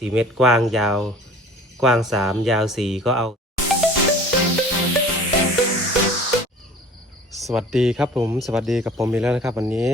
สี่เมตรกว้างยาว กว้างสามยาวสี่ก็เอา สวัสดีครับผม สวัสดีกับผมอีกแล้วนะครับ วันนี้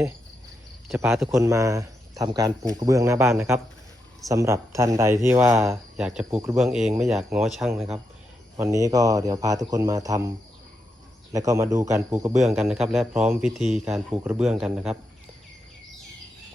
จะพาทุกคนมาทำการปูกระเบื้องหน้าบ้านนะครับสำหรับท่านใดที่ว่าอยากจะปูกระเบื้องเองไม่อยากง้อช่างนะครับ วันนี้ก็เดี๋ยวพาทุกคนมาทำแล้วก็มาดูการปูกระเบื้องกันนะครับ และพร้อมวิธีการปูกระเบื้องกันนะครับ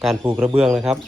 การปูกระเบื้องนะครับ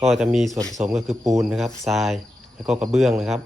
ก็จะมีส่วนผสมก็คือปูนนะครับทรายแล้วก็กระเบื้องนะครับ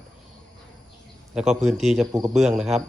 แล้วก็พื้นที่จะปูกระเบื้องนะครับ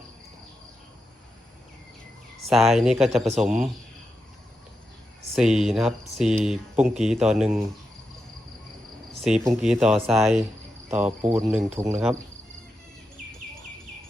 ทรายนี่ก็จะผสม4นะครับ4ปุ้งกีต่อ1 4ปุ้งกีต่อทรายต่อปูน 1 ถุงนะครับ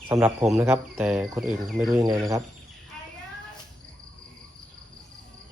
สำหรับผมนะครับ แต่คนอื่นไม่รู้ยังไงนะครับ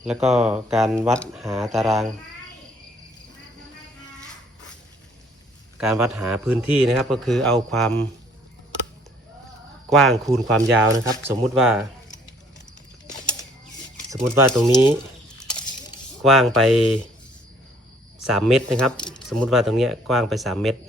แล้วก็การวัดหาตาราง การวัดหาพื้นที่นะครับก็คือเอาความกว้างคูณความยาวนะครับ สมมุติว่า สมมุติว่าตรงนี้กว้างไป 3 เมตรนะครับ สมมุติว่าตรงนี้กว้างไป 3 เมตร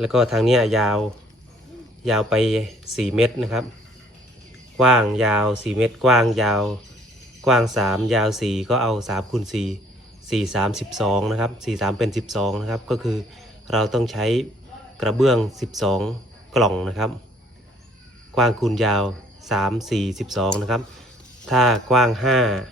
แล้วก็ทางนี้ยยาวยาวไป 4 เมตรนะครับ กว้างยาว 4 เมตร กว้างยาว กว้าง 3 ยาว 4 ก็เอา3คูณ4 4 3 12นะครับ4 3เป็น 12นะครับก็คือ เราต้องใช้กระเบื้อง 12 กล่องนะครับ กว้างคูณยาว 3 4 12 นะครับ ถ้ากว้าง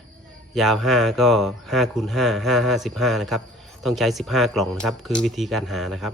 5 ยาว 5 ก็5คูณ5 5 5 15 นะครับ ต้องใช้ 15 กล่องนะครับ คือวิธีการหานะครับ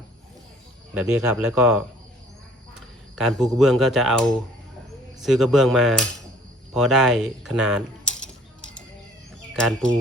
แบบนี้ครับแล้วก็ การปูกระเบื้องก็จะเอาซื้อกระเบื้องมา พอได้ขนาด การปู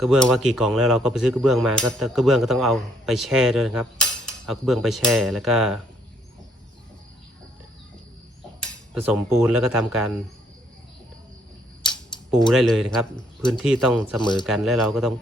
กระเบื้องว่ากี่กล่องแล้วเราก็ไปซื้อกระเบื้องมาก็กระเบื้องก็ต้องเอาไปแช่ด้วยนะครับ เอากระเบื้องไปแช่แล้วก็ ผสมปูนแล้วก็ทำการ ปูได้เลยนะครับ พื้นที่ต้องเสมอกันและเราก็ต้อง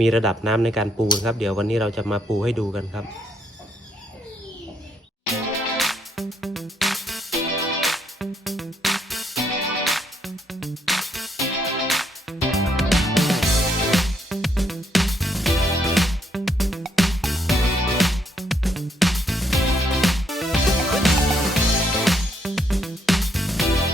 มีระดับน้ำในการปูนครับ เดี๋ยววันนี้เราจะมาปูให้ดูกันครับ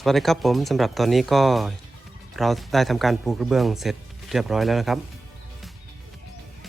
สวัสดีครับผมสำหรับตอนนี้ก็เราได้ทำการปูกระเบื้องเสร็จเรียบร้อยแล้วนะครับ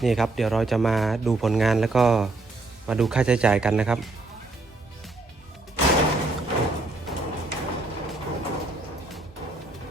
นี่ครับ เดี๋ยวเราจะมาดูผลงานแล้วก็มาดูค่าใช้จ่ายกันนะครับ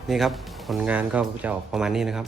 นี่ครับผลงานก็จะออกประมาณนี้นะครับ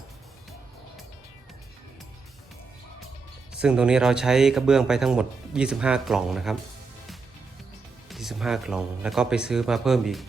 ซึ่งตรงนี้เราใช้กระเบื้องไปทั้งหมด 25 กล่องนะครับ 25 กล่อง แล้วก็ไปซื้อมาเพิ่มอีก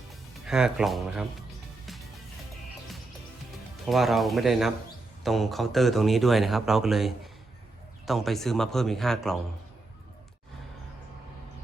5 กล่องนะครับ เพราะว่าเราไม่ได้นับตรงเคาน์เตอร์ตรงนี้ด้วยนะครับ เราก็เลยต้องไปซื้อมาเพิ่มอีก 5 กล่อง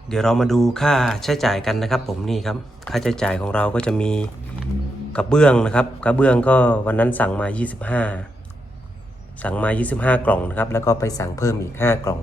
เดี๋ยวเรามาดูค่าใช้จ่ายกันนะครับ ผมนี่ครับ ค่าใช้จ่ายของเราก็จะมีกระเบื้องนะครับ กระเบื้องก็วันนั้นสั่งมา 25 สั่งมา 25 กล่องนะครับ แล้วก็ไปสั่งเพิ่มอีก 5 กล่อง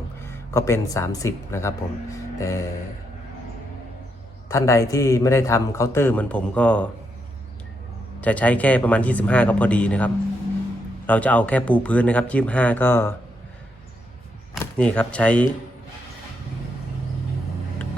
ก็เป็น 30 นะครับผมแต่ ท่านใดที่ไม่ได้ทำเคาน์เตอร์เหมือนผมก็ จะใช้แค่ประมาณ 25 ก็พอดีนะครับ เราจะเอาแค่ปูพื้นนะครับ25ก็ นี่ครับใช้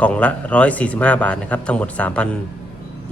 กล่องละ 145 บาทนะครับ ทั้งหมด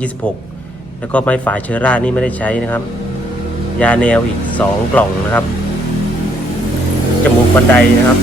3,026 แล้วก็ไม้ฝายเชื้อรานี่ไม่ได้ใช้นะครับ ยาแนวอีก 2 กล่องนะครับจมูกบันไดนะครับ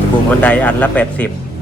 จมูกบันไดอันละ 80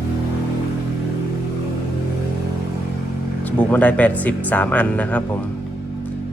จมูกบันได80 3 อันนะครับผม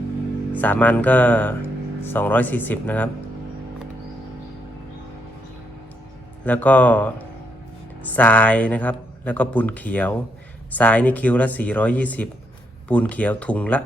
3 อันก็ 240 นะครับ แล้วก็ทรายนะครับ แล้วก็ปูนเขียว ทรายนี่คิวละ 420 ปูนเขียวถุงละ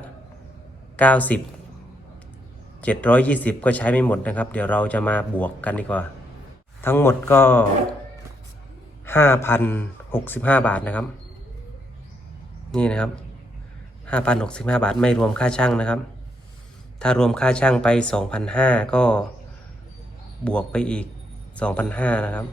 90 720 ก็ใช้ไม่หมดนะครับ เดี๋ยวเราจะมาบวกกันดีกว่า ทั้งหมดก็ 5,065 บาทนะครับ นี่นะครับ5,065บาทไม่รวมค่าช่างนะครับ ถ้ารวมค่าช่างไป2,500ก็บวกไปอีก2,500นะครับ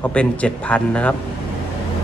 ก็ก็เป็นเจ็ดพันนะครับ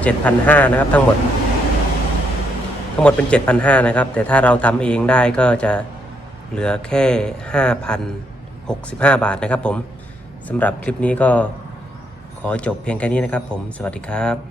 เจ็ดพันห้านะครับทั้งหมด ทั้งหมดเป็นเจ็ดพันห้านะครับ แต่ถ้าเราทำเองได้ก็จะเหลือแค่ห้าพันหกสิบห้าบาทนะครับผมสำหรับคลิปนี้ก็ขอจบเพียงแค่นี้นะครับผม สวัสดีครับ